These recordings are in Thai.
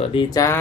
สวัสดีจ้า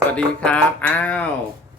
สวัสดีครับ อ้าว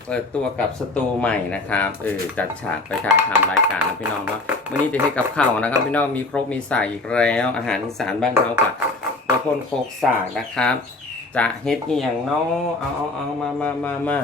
เปิดตัวกับสตูใหม่นะครับ เออ จัดฉากไปถ่ายทำรายการนะพี่น้องเนาะวันนี้จะให้กับข้าวนะครับ พี่น้องมีครบมีใส่อีกแล้ว อาหารอีสานบ้านเรากับตัวพนโคกสากนะครับ จะเฮ็ดอีหยังเนาะเอาเอาเอามามามามา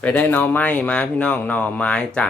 ไปได้นอไม้มาพี่น้องนอไม้จ้ะ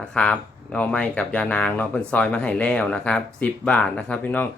นะครับนอไม้กับยานางเนาะเป็นซอยมาให้แล้วนะครับ10บาทนะครับ พี่น้อง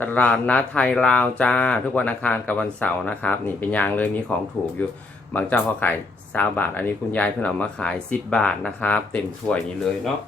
ตลาดนัดไทยลาวจ้า ทุกวันอังคารกับวันเสาร์นะครับ นี่เป็นยางเลยมีของถูกอยู่ บางเจ้าเขาขายสาบาท อันนี้คุณยายเพิ่งเอามาขาย10บาทนะครับ เต็มถ้วยนี้เลยเนาะ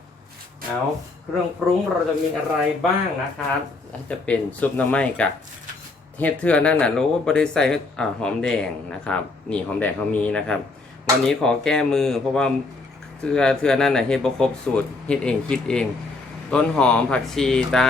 เอาเครื่องปรุงเราจะมีอะไรบ้างนะครับจะเป็นซุปน้ำไม้กับเห็ดเถื่อนั่นน่ะรู้ว่าบริใส่อ่าหอมแดงนะครับ นี่หอมแดงเขามีนะครับ วันนี้ขอแก้มือ เพราะว่าเถื่อเถื่อนั่นน่ะเฮ็ดบ่ครบสูตรเฮ็ดเองคิดเอง ต้นหอมผักชีจ้า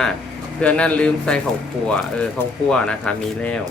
เพื่อนนั่นลืมใส่ข้าวคั่วเออข้าวคั่วนะคะ มีแล้ว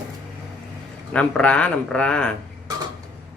น้ำปลาน้ำปลา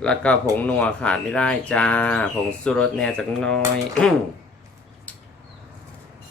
แล้วก็ผงนัวขาดไม่ได้จ้า ผงสุรสแน่จักน้อย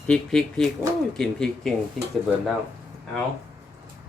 พริกพริกพริกโอ้ยกินพริกเก่งพริกจะเบิร์นแล้วเอา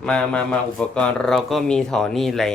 มามามาอุปกรณ์เราก็มีถอนี่แหละ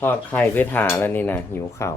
ทอดไข่ไปถาแล้วนี่นะหิวเข่า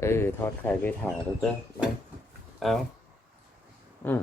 เออ ทอดไข่ไปถาแล้วจ้ะมาเอาอืม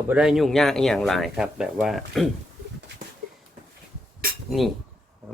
ก็ไม่ได้ยุ่งยากอหย่างหลายครับ แบบว่า นี่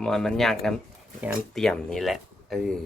มันมันยากน้ำยามเตรียมนี่แหละเออ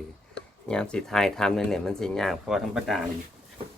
ยามสีไทยทำเนี่ยเนี่ยมันสียากเพราะว่าธรรมดานี่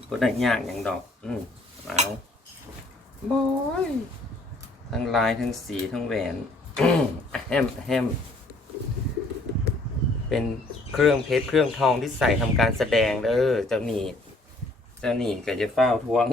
ก็ได้ยากอย่างดอก อืมเอาบอยทั้งลายทั้งสีทั้งแหวนแฮมแฮมเป็นเครื่องเพชรเครื่องทองที่ใส่ทำการแสดงเด้อเจ้าหนีเจ้าหนีก็จะเฝ้าทวง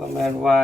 ประมาณว่า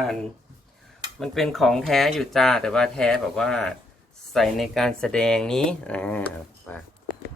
มันเป็นของแท้อยู่จ้า แต่ว่าแท้แบบว่าใส่ในการแสดงนี้อ่าปรับ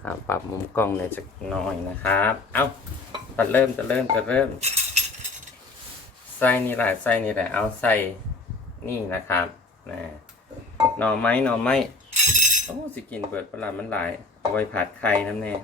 ครับปรับมุมกล้องหน่อยสักหน่อยนะครับ เอาจะเริ่มจะเริ่มจะเริ่มใส่นี่แหละใส่นี่แหละเอาใส่นี่นะครับนะหน่อไม้หน่อไม้โอ้สิกินเบิดประหลาดมันหลายเอาไว้ผัดไข่น้ำแน่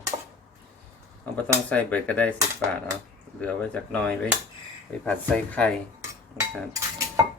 เอาไปต้องใส่เบิดก็ได้สิบบาทเอาเหลือไว้จากน้อยไว้ไปผัดใส่ไข่ นะครับ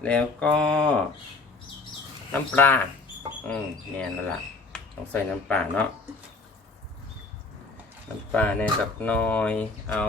แล้วก็น้ำปลา อืมเนี่ยนั่นแหละต้องใส่น้ำปลาเนาะ น้ำปลาในกับน้อย เอา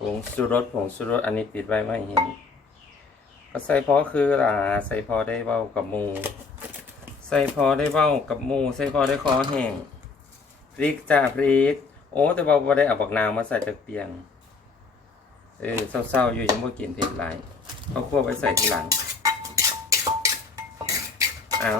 ผงชูรสผงชูรสอันนี้ปิดไว้ไม่เห็น ก็ใส่พอคือล่ะ ใส่พอได้เว้ากับมู ใส่พอได้เว้ากับมู ใส่พอได้คอแห้งพริกจ้าพริก โอ้แต่ว่าบ่ได้เอาบักนาวมาใส่จากเปียง เออเศร้าๆอยู่ยังบ่กินเผ็ดหลายเขาคั่วไว้ใส่ทีหลังเอา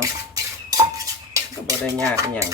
ก็บ่ได้ยากอหย่าง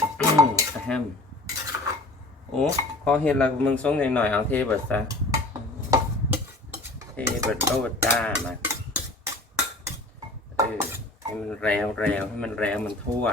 อะแฮมโอ้พอเห็นแล้วมึงส่งหน่อยๆเอาเทเบิดซะเทเบิดโลดจ้ามาเออให้มันแรวแรวให้มันแรวมันทั่ว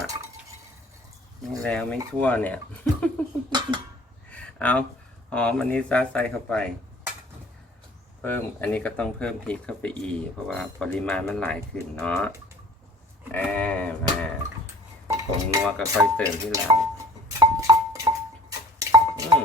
ไม่แรวไม่ทั่วเนี่ย เอาหอมอันนี้ซะใส่เข้าไป เพิ่มอันนี้ก็ต้องเพิ่มพริกเข้าไปอีก เพราะว่าปริมาณมันหลายขึ้นเนาะอ่ามาผงนัวก็ค่อยเติมที่หลังอืม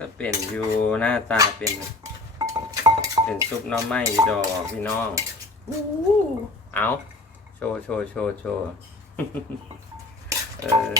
ก็เป็นอยู่หน้าตาเป็น เป็นซุปน้ำไม้ดอกพี่น้องอู้เอาโชว์โชว์โชว์โชว์เออ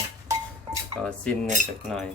ขอซิมเนี่ยสักหน่อย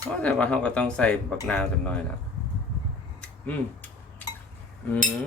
เพราะแต่ว่าเขาก็ต้องใส่บักนาวสักหน่อยแล้วอืม อืม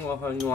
นัวพอนัว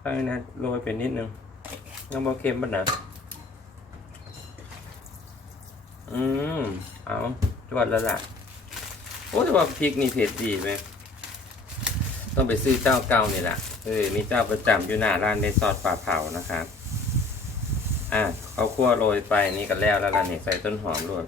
ใช่นะโรยไปนิดนึงน้ำบอเค็มป่ะนะอืม เอาจวดแล้วล่ะ โอ้แต่ว่าพริกนี่เผ็ดดีไหม ต้องไปซื้อเจ้าเก่านี่แหละเออมีเจ้าประจำอยู่หน้าร้านในซอสปลาเผานะครับอะเขาคั่วโรยไปนี่ก็แล้วแล้วล่ะนี่ใส่ต้นหอมรวด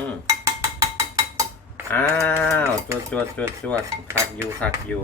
อืมอ้าวจวดจวดจวดจวดคักอยู่คักอยู่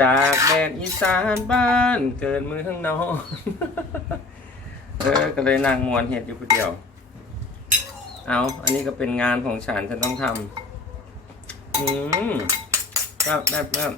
จากแดนอีสานบ้านเกิดเมืองนอนเออก็เลยนางมวนเห็ดอยู่คนเดียว เอาอันนี้ก็เป็นงานของฉันฉันต้องทำอืมแบบแบบแบบ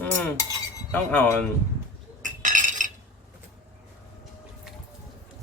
อืมต้องเอา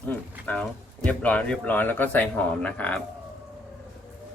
อืมเอาเรียบร้อยเรียบร้อยแล้วก็ใส่หอมนะครับ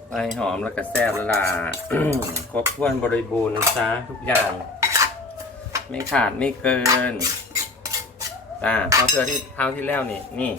ใบหอมแล้วก็แซ่บและลา ครบถ้วนบริบูรณ์นะจ๊ะทุกอย่าง ไม่ขาดไม่เกินจ้าเพราะเธอที่คราวที่แล้วนี่นี่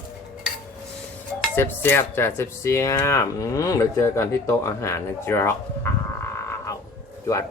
เซียบเซียบจ้ะเซียบเซียบอืมเดี๋ยวเจอกันที่โต๊ะอาหารนะจ๊ะอ้าวจวด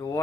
จว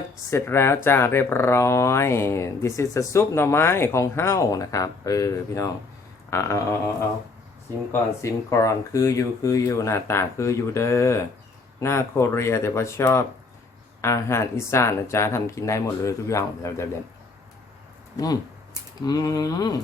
บเสร็จแล้วจ้าเรียบร้อย this is a ซุปหน่อไม้ของเฮ้านะครับ เออ พี่น้อง เอาเอาเอาเอาเอาซิมก่อนซิมก่อนคืออยู่คืออยู่หน้าตาคืออยู่เด้อหน้าโคเรียแต่ว่าชอบอาหารอีสานนะจ๊ะทำกินได้หมดเลยทุกอย่างเดี๋ยวเดี๋ยวเดี๋ยวอืมอืม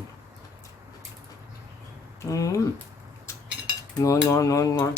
อืมนอนนอนนอนนอน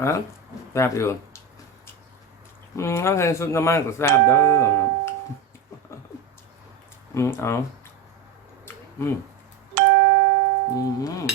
อะแซ่บอยู่ อืมก็เห็นสุดน้ำมันก็แซ่บเด้ออืมเอาอืมอืม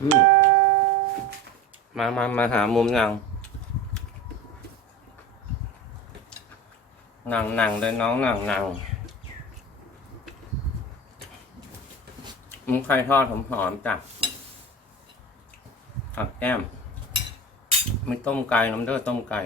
อืมมามามาหามุมนั่งนั่งนั่งเลยน้องนั่งนั่งมุ้งไข่ทอดหอมๆจ้ะผักแก้มไม่ต้มไก่น้ำเด้อต้มไก่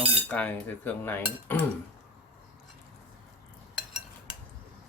ต้มไก่คือเครื่องใน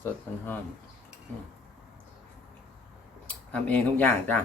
สดมันห้อมทำเองทุกอย่างจ้ะ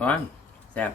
ร้อนแซ่บ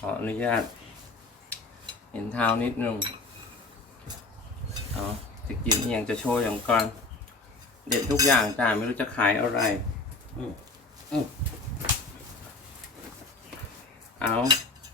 ขออนุญาต เห็นเท้านิดนึงเอาจะกินอย่างจะโชว์อย่างก่อน เด็ดทุกอย่างจ้ะไม่รู้จะขายอะไรอเอา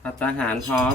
พัตาหารพร้อม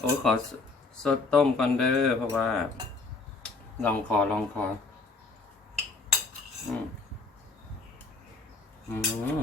โอ้ยขอสดต้มก่อนเด้อเพราะว่า ลองคอลองคออืมอืม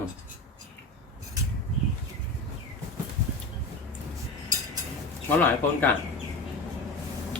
เพราะหลายคนกัน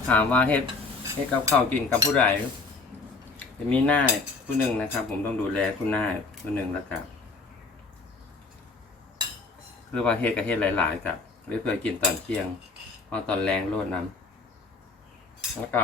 ถามว่าเฮ็ดเฮ็ดกับข้าวกินกับผู้ใดจะมีหน้าผู้หนึ่งนะครับ ผมต้องดูแลคุณหน้าผู้หนึ่งแล้วกับ คือว่าเฮ็ดกับเฮ็ดหลายๆกับหรือเคยกินตอนเที่ยงพอตอนแรงโลดน้ำแล้วก็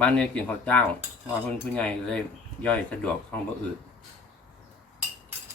บ้านนี้กินข้าวเจ้าพราะว่าคนผู้ใหญ่เลยย่อยสะดวกท้องบ่อืด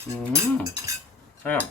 อืมแซ่บ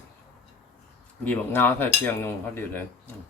บีบมะนาใส่เพียงนุ่งเขาดีเลย อืม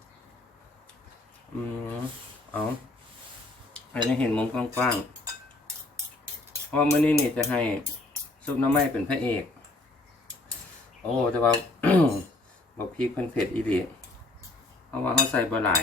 อืมเอาให้ได้เห็นมุมกว้างๆเพราะว่ามื้อนี้นี่จะให้ซุปน้ำไม้เป็นพระเอก โอ้แต่ว่าบอกพี่เพิ่นเผ็ดอีหลีเพราะว่าเขาใส่บะหลาย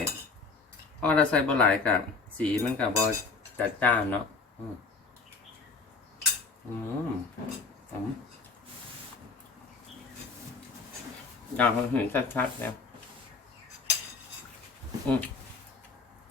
เพราะว่าเราใส่บะหลายกับสีมันกับบอจัดจ้านเนาะอืมอืมอืมอยากให้เห็นชัดๆแล้วอืม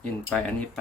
กินไปอันนี้ไป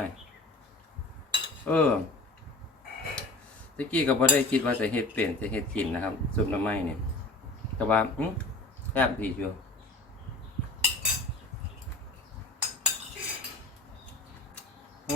เออตะกี้ก็บ่ได้คิดว่าจะเฮ็ดเป็นจะเฮ็ดกินนะครับซุปน้ำไม้เนี่ย แต่ว่าอืมแซ่บดีอยู่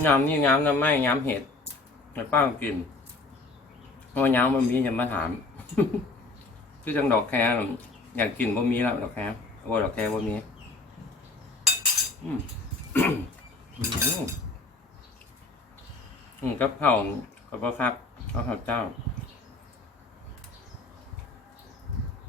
ย้ำนี่ย้ำน้ำไม้ย้ำเห็ดให้ป้ากินเพราะว่าย้ำมันมีอย่ามาถามคือจังดอกแครอยากกินบ่มีแล้วดอกแครโอ้ดอกแครบ่มีอืมอืมกับเผาวขอบคุณครับข้าวขาวเจ้า อืม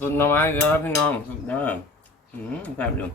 สุดหน่อไม้เยอะพี่น้อง สุดเด้ออืมแซ่บอยู่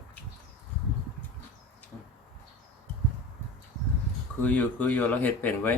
คืออยู่คืออยู่เราเห็ดเป็นไว้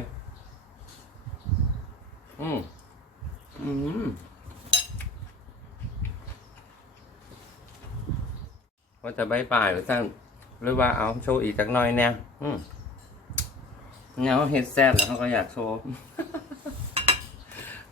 อืมอืมว่าจะใบป่ายหรือสั่งหรือว่าเอาโชว์อีกจักหน่อยแน่อืม เนี่ยเขาเห็ดแซ่บแล้วเขาก็อยากโชว์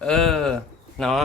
เออ เนาะ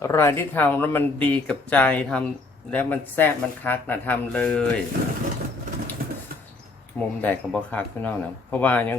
อะไรที่ทำแล้วมันดีกับใจทำแล้วมันแซ่บมันคักนะทำเลย มุมแดกกับบอคักพี่น้องนะเพราะว่ายัง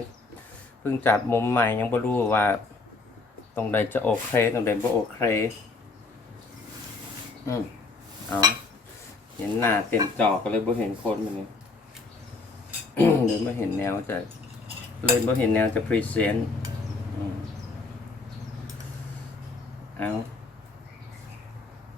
เพิ่งจัดมุมใหม่ยังไม่รู้ว่า ตรงใดจะโอเคตรงใดไม่โอเคอืมเอาเห็นหน้าเต็มจอก็เลยบ่เห็นคนมันนี้เลยไม่เห็นแนวจะ เลยไม่เห็นแนวจะพรีเซนต์เอา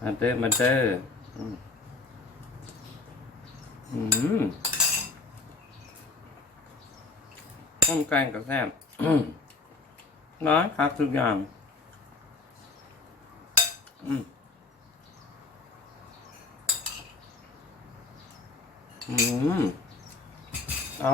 มาเด้อมาเด้ออืมอืมต้มแกงกับแซ่บอืมน้อยครับทุกอย่าง อืมอืมเอา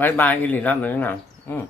บายบายอีหลีแล้วเหมือนกันอืม